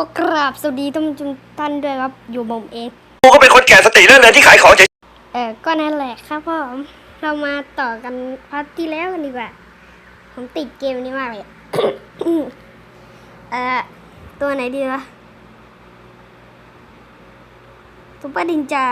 ก็กราบสวัสดีท่านผู้ชมท่านด้วยครับอยู่ผมเองกูก็เป็นคนแก่สติเลื่อนเรือนที่ขายของเฉยเออก็นั่นแหละครับผมเรามาต่อกันพาร์ทที่แล้วกันดีกว่า ผมติดเกมนี้มากเลย เออตัวไหนดีวะซูเปอร์ดินจา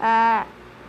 เอ่อ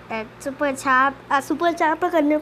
เอ่อซูเปอร์ชาร์ปอะซูเปอร์ชาร์ปแล้วกันนึก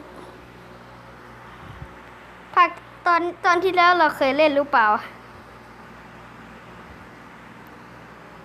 ภาคตอนตอนที่แล้วเราเคยเล่นหรือเปล่า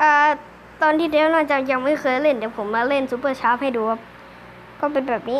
อ่าตอนที่แล้วเราจะยังไม่เคยเล่นเดี๋ยวผมมาเล่นซูเปอร์ชาร์ปให้ดูครับ ก็เป็นแบบนี้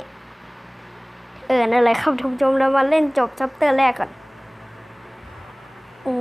เออนั่นแหละครับทุกชมเรามาเล่นจบชัปเตอร์แรกก่อนอู้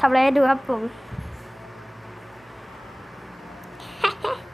ทำอะไรให้ดูครับผม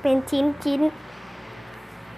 เป็นชิ้นชิ้น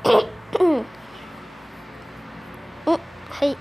อื้อเฮ้ย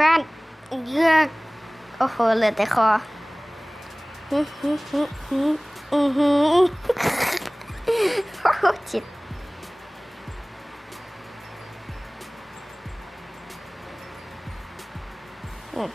พื่อนเยือกโอ้โหเหลือแต่คอ อื้อหือหือหืออื้อหือโอ้โหจิตอืม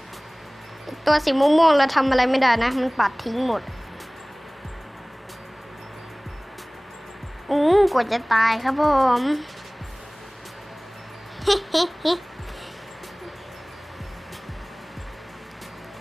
ตัวสีม่วงๆเราทำอะไรไม่ได้นะ มันปัดทิ้งหมดอืมกว่าจะตายครับผม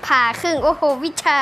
ผ่าครึ่ง โอ้โห วิชา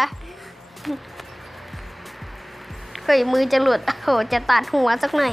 เฮ้ยมือจะหลุด โอ้โห จะตัดหัวสักหน่อย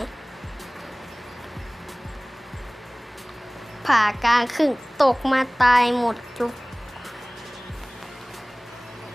ผ่ากลางครึ่งตกมาตายหมดจุก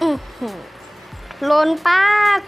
อือหือโลนปาก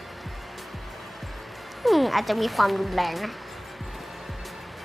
อืมอาจจะมีความรุนแรงนะ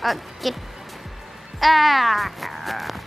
เออจิตอ่า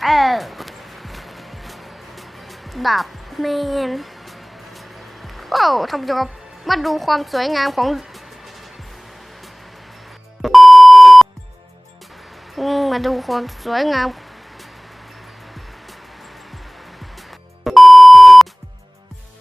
เออดับแมนว้ท่านผู้ชมครับ มาดูความสวยงามของมาดูความสวยงาม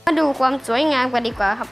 มาดูความสวยงามกันดีกว่าครับ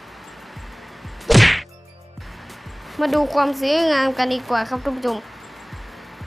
มาดูความสวยงามกันดีกว่าครับท่านผู้ชม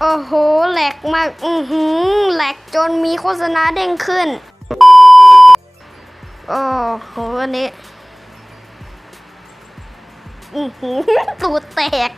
โอ้โหแหลกมากอือหือแหลกจนมีโฆษณาเด้งขึ้น โอ้โหอันนี้ ตูดแตก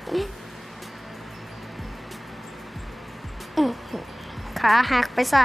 ขาหักไปซะ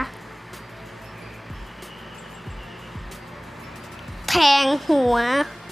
แทงหัว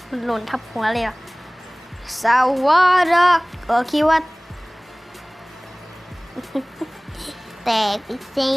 มันหล่นทับหัวเลยอะสวัสดีก็คิดว่า แตกไปสิ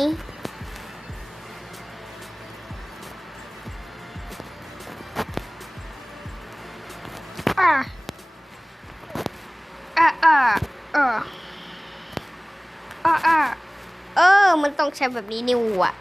อะอะอะอะอะอะเออ มัน ต้องใช้แบบนี้นิวอะ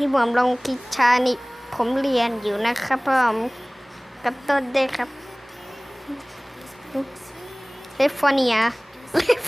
ที่ผมลองกิชานี่ผมเรียนอยู่นะครับผมกับต้นเด็กครับเลฟอเนียเลฟ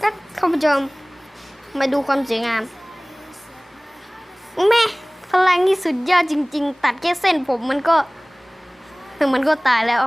ก็คุณผู้ชมมาดูความสวยงาม แม่พลังนี่สุดยอดจริง ๆ ตัดแค่เส้นผมมันก็มันก็ตายแล้ว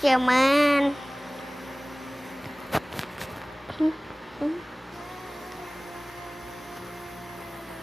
เกี่ยวมัน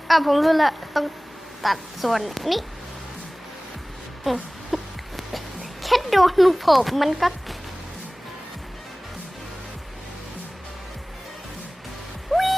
อะผมรู้ละต้องตัดส่วนนี้แค่โดนผมมันก็วิ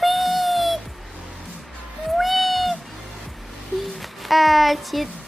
วิวิเอ่อชิดอืมอื้อหือ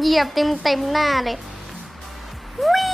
เหยียบเต็มเต็มหน้าเลยวิ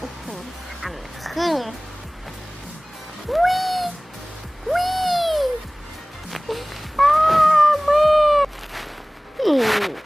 อื้อหืออันครึ่งวิ่งวิ่งอ้าแม่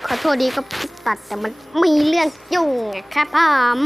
ขอโทษดีครับที่ตัดแต่มันมีเรื่องยุ่งอะครับผม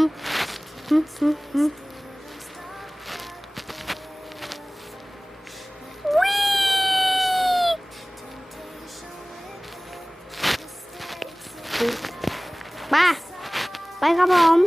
ครับผม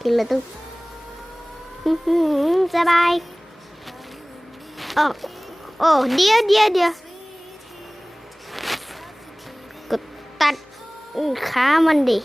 กินเลยตึ้งอื้อหือสบายโอ้โอ้เดี๋ยวเดี๋ยวเดี๋ยวนขามันดิ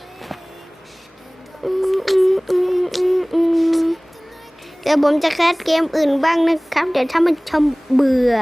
อืมอืมอืมอืมอืมเดี๋ยวผมจะแคสเกมอื่นบ้างนะครับ เดี๋ยวถ้ามันชมเบื่อ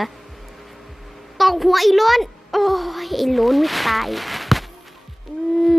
ตอกหัวไอ้ล้น โอ้ยไอ้ล้นไม่ตาย อืม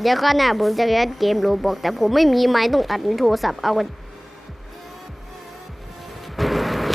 เดี๋ยวก็นะผมจะแคสเกมโรบอกแต่ผมไม่มีไม้ต้องอัดในโทรศัพท์เอากัน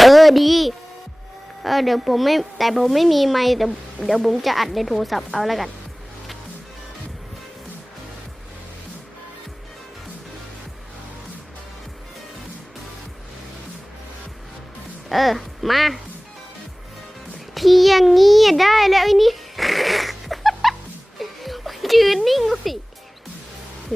เออดีเออเดี๋ยวผมไม่แต่ผมไม่มีไม้แต่เดี๋ยวผมจะอัดในโทรศัพท์เอาแล้วกันเออ มาทีอย่างงี้ได้แล้วไอ้นี่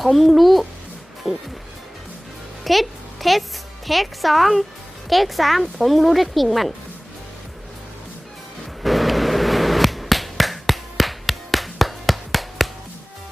ผมรู้ เทสเทสเทคสองเทคสามผมรู้เทคนิคมัน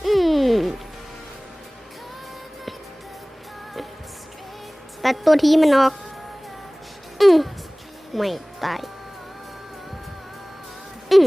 อืมตัดตัวทีมันออก อืมไม่ตาย อืม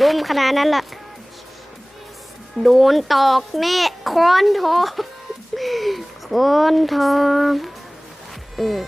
รุมขนาดนั้นละ โดนตอกแน่คอนทองคอนทองอืม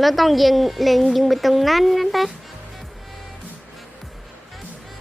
แล้วต้องยิงเล็งยิงไปตรงนั้นนั่นแหละ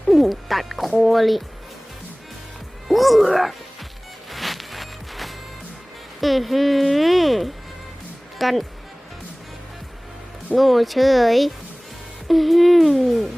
อืมตัดคอเลยอื้ออือหือกันโง่เฉยอือหือ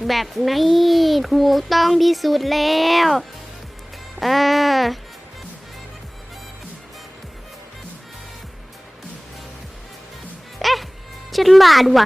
แบบนี้ถูกต้องที่สุดแล้ว เออเอ๊ะฉลาดว่ะ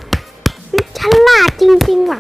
ฉลาดจริง ๆ ว่ะ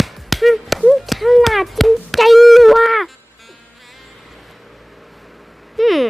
ฉลาดจริงๆว่ะอืม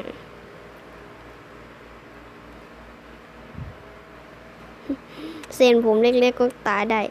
เส้นผมเล็กๆก็ตายได้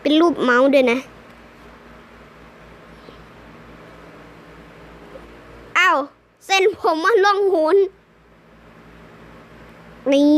เป็นรูปเมาส์ด้วยนะ อ้าว เส้นผมมาล่ องหนนี่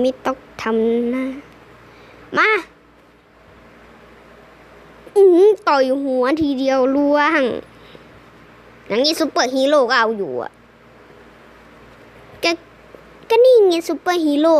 ไม่ต้องทำนะ มาอือต่อยหัวทีเดียวล่วง อย่างนี้ซูเปอร์ฮีโร่ก็เอาอยู่อะก็ก็นี่ไงซูเปอร์ฮีโร่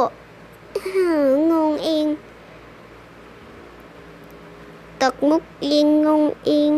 หงงเอง ตกมุกเองงงเอง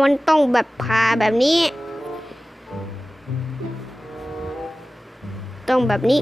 มันต้องแบบพาแบบนี้ ต้องแบบนี้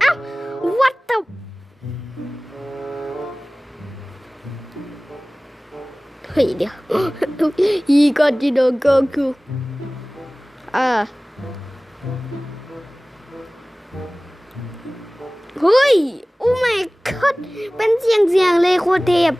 เอ้า what the เฮ้ยเดี๋ยวอีกาจิโดโกคุเออเฮ้ย โอ้ my god เป็นเสียงเสียงเลยโคเทพ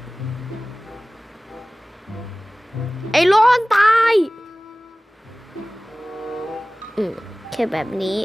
อืมแค่แบบนี้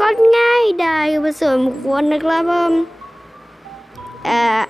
ก็ง่ายได้ผสมควรนะครับผมเอ่อ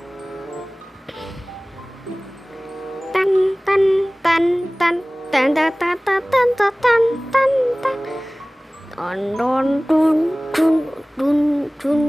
ตันตันตันตันตันตันตันตันตันตันตันตันตันตอนโดนดุนดุนดุนดุน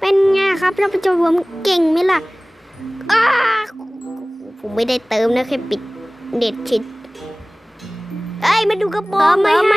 เป็นไงครับท่านผู้ชมผมเก่งไหมล่ะอ้าผมไม่ได้เติมนะแค่ปิดเน็ตชิด เอ้ยมาดูกระบอกไหมไหม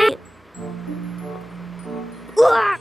อ้วก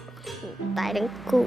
ตายทั้งคู่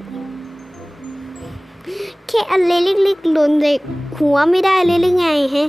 แค่อันเล็กๆหล่นใส่หัวไม่ได้เลยหรือไงฮะ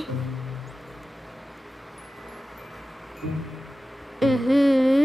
อือหือ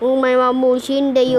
อูไม่มามูชินเดโย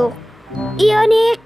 เอียนิก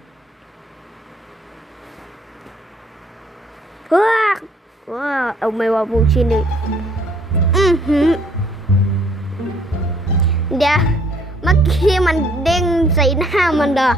ว้าว้าเอาไม่มามูชินเลยอือหื Dạ. Mất khi mình đang xảy ra mình rồi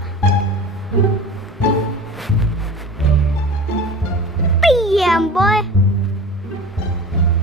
Tiềm boy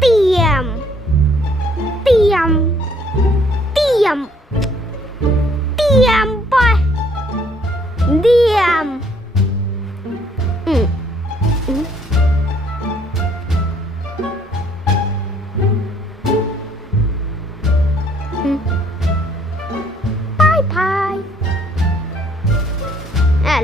Tiềm. Tiềm. Tiềm. Tiềm boy Tiềm. Ừ. Ừ. Mm-hmm.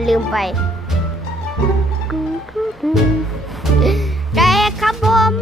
นเด้อเตรียมบอยเตรียมเตรียมเตรียมเตรียมบอยเตรียมอืมอืมได้ครับผม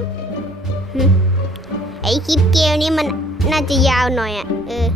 ไอคลิปเกมนี้มันน่าจะยาวหน่อยอะ เออ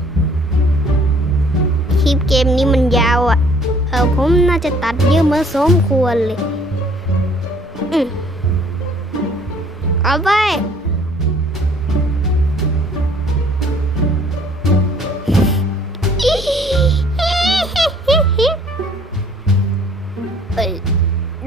คลิปเกมนี้มันยาวอะ เออผมน่าจะตัดเยอะเมื่อสมควรเลย อืมเอาไป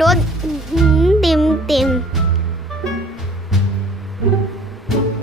ดนอื้อหือเต็มเต็ม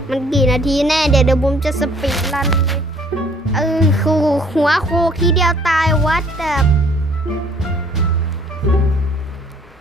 มันกี่นาทีแน่ เดี๋ยวเดี๋ยวผมจะสปีดรันเลยเออครูหัวโคกทีเดียวตายวัดแบบ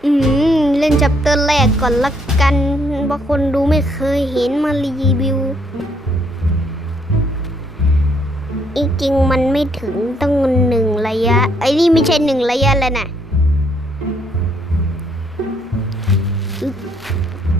อืม เล่นจับเตอร์แรกก่อนละกันบางคนดูไม่เคยเห็นมารีวิวจริงมันไม่ถึงต้องหนึ่งระยะ ไอ้นี่ไม่ใช่หนึ่งระยะแล้วนะ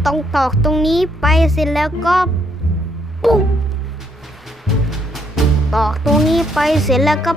ต้องตอกตรงนี้ไปเสร็จแล้วก็ปุ๊บตอกตรงนี้ไปเสร็จแล้วก็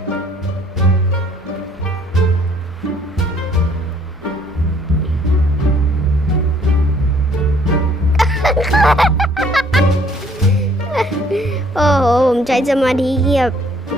โอ้โห ผมใช้สมาธิเงียบ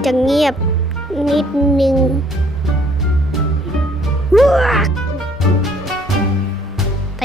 จะเงียบนิดนึงว้า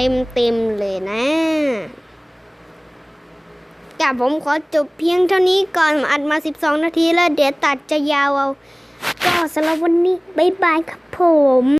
ต็มเต็มๆเลยนะแต่ผมขอจบเพียงเท่านี้ก่อนอัดมา 12 นาทีแล้วเดี๋ยวตัดจะยาวเอา ก็สำหรับวันนี้ บ๊ายบายครับผม